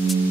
Oh,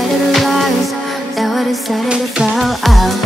Tired of lies that I decided to bow out.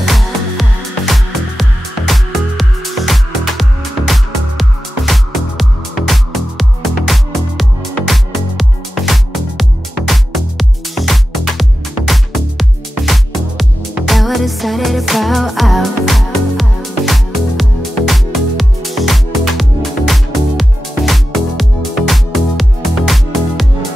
Now decided to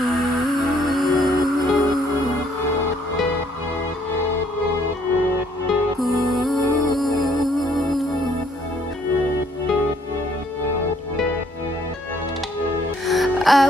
I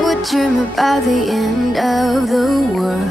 would dream about the end of the world.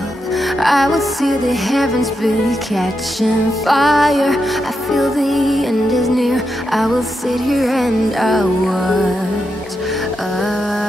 I would see the heavens be catching fire. I feel the end is near. I will sit here and I watch. Uh,